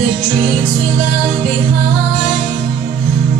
the dreams we left behind.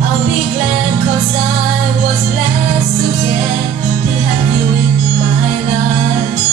I'll be glad cause I was blessed to get to have you in my life.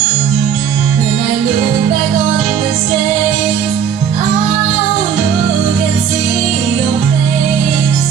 When I look back on this days, I'll look and see your face.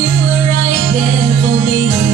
You were right there for me.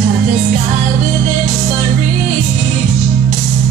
Have the sky within my reach,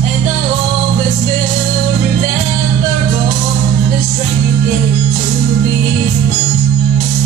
and I always will remember all the strength you gave to me.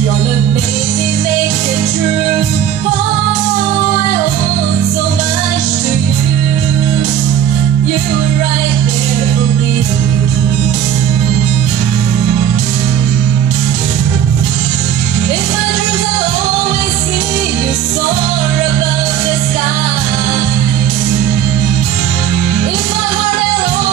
Your love made me make it true. Oh, I owe so much to you. You were right there for me.